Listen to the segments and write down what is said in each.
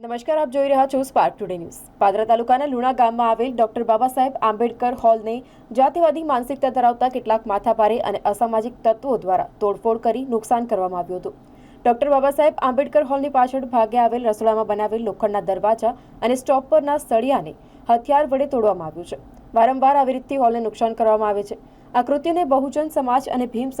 નમસ્કાર, આપ જોઈ રહ્યા છો સ્પાર્ક ટુડે ન્યૂઝ પાદરા તાલુકાના લુણા ગામમાં આવેલ ડોક્ટર બાબા સાહેબ આંબેડકર હોલને જાતિવાદી માનસિકતા ધરાવતા કેટલાક માથાભારે અને અસામાજિક તત્વો દ્વારા તોડફોડ કરી નુકસાન કરવામાં આવ્યું હતું. ડોક્ટર બાબા સાહેબ આંબેડકર હોલની પાછળ ભાગે આવેલ રસોડામાં બનાવેલ લોખંડના દરવાજા અને સ્ટોપ પરના સળિયાને હથિયાર વડે તોડવામાં આવ્યું છે. વારંવાર આવી રીતથી હોલને નુકસાન કરવામાં આવે છે. આ કૃત્યને બહુજન સમાજ અને ભીમ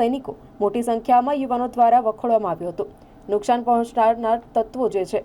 સૈનિકો મોટી સંખ્યામાં યુવાનો દ્વારા વખોડવામાં આવ્યું હતું. નુકસાન પહોંચનારના તત્વો જે છે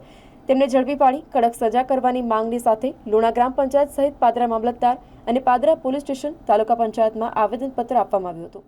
તેમને ઝડપી પાડી કડક સજા કરવાની માંગની સાથે લુણા ગ્રામ પંચાયત સહિત પાદરા મામલતદાર અને પાદરા પોલીસ સ્ટેશન તાલુકા પંચાયતમાં આવેદનપત્ર આપવામાં આવ્યું હતું.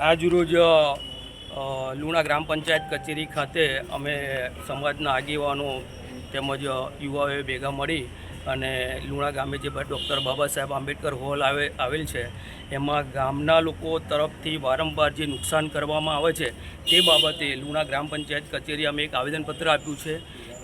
આજરોજ લુણા ગ્રામ પંચાયત કચેરી ખાતે અમે સમાજના આગેવાનો તેમજ યુવાઓએ ભેગા મળી અને લુણા ગામે જે ડૉક્ટર બાબા સાહેબ આંબેડકર હોલ આવે, આવેલ છે, એમાં ગામના લોકો તરફથી વારંવાર જે નુકસાન કરવામાં આવે છે તે બાબતે લુણા ગ્રામ પંચાયત કચેરી અમે એક આવેદનપત્ર આપ્યું છે.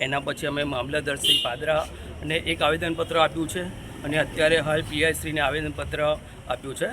એના પછી અમે મામલતદાર શ્રી પાદરા અને એક આવેદનપત્ર આપ્યું છે અને અત્યારે હાલ પીઆઈશ્રીને આવેદનપત્ર આપ્યું છે.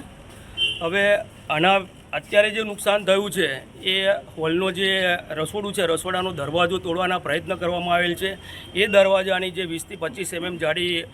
હવે આના અત્યારે જે નુકસાન થયું છે, એ હોલનો જે રસોડું છે, રસોડાનો દરવાજો તોડવાના પ્રયત્ન કરવામાં આવેલ છે. એ દરવાજાની જે વીસથી પચીસ એમએમ જાડી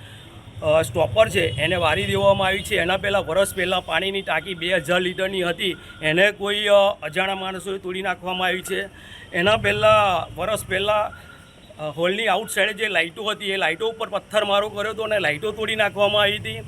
સ્ટોપર છે, એને વારી દેવામાં આવી છે. એના પહેલાં વરસ પહેલાં પાણીની ટાંકી બે હજાર લીટરની હતી. એને કોઈ અજાણા માણસોએ તોડી નાખવામાં આવી છે. એના પહેલાં વરસ પહેલાં હોલની આઉટ સાઈડે જે લાઇટો હતી, એ લાઇટો ઉપર પથ્થરમારો કર્યો હતો અને લાઇટો તોડી નાખવામાં આવી હતી.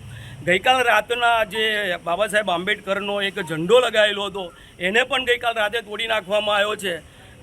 ગઈકાલ રાતના જે બાબા સાહેબ આંબેડકરનો એક ઝંડો લગાવેલો હતો, એને પણ ગઈકાલ રાતે તોડી નાખવામાં આવ્યો છે.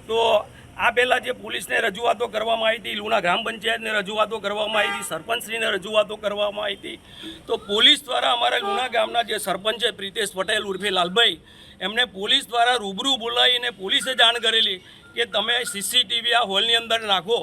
તો આ પહેલાં જે પોલીસને રજૂઆતો કરવામાં આવી હતી, લુણા ગ્રામ પંચાયતને રજૂઆતો કરવામાં આવી હતી, સરપંચશ્રીને રજૂઆતો કરવામાં આવી હતી. તો પોલીસ દ્વારા અમારા લુણા ગામના જે સરપંચ છે પ્રિતેશ પટેલ ઉર્ફે લાલભાઈ, એમને પોલીસ દ્વારા રૂબરૂ બોલાવીને પોલીસે જાણ કરેલી. કે તમે સીસીટીવી આ હોલની અંદર નાખો.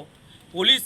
પોલીસ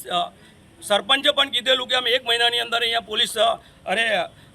સરપંચે પણ કીધેલું કે અમે એક મહિનાની અંદર અહીંયા પોલીસ અરે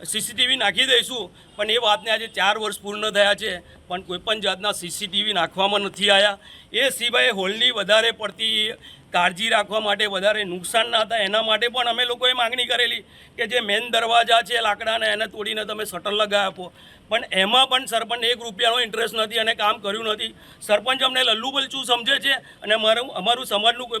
સીસીટીવી નાખી દઈશું. પણ એ વાતને આજે ચાર વર્ષ પૂર્ણ થયા છે. પણ કોઈપણ જાતના સીસીટીવી નાખવામાં નથી આવ્યા એ સિવાય હોલની વધારે પડતી કાળજી રાખવા માટે વધારે નુકસાન ના થાય. એના માટે પણ અમે લોકોએ માગણી કરેલી કે જે મેન દરવાજા છે લાકડાના, એને તોડીને તમે શટર લગાવી આપો. પણ એમાં પણ સરપંચ એક રૂપિયાનો ઇન્ટરેસ્ટ નથી અને કામ કર્યું નથી. સરપંચ અમને લલ્લુ બલચું સમજે છે અને અમારું અમારું સમાજનું કોઈ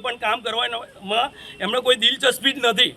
પણ કામ કરવામાં એમને કોઈ દિલચસ્પી જ નથી.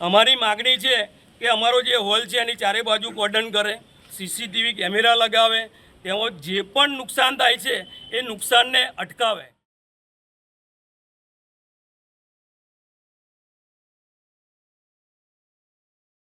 અમારી માગણી છે કે અમારો જે હોલ છે એની ચારે બાજુ કોર્ડન કરે સીસીટીવી કેમેરા લગાવે, તેઓ જે પણ નુકસાન થાય છે એ નુકસાનને અટકાવે.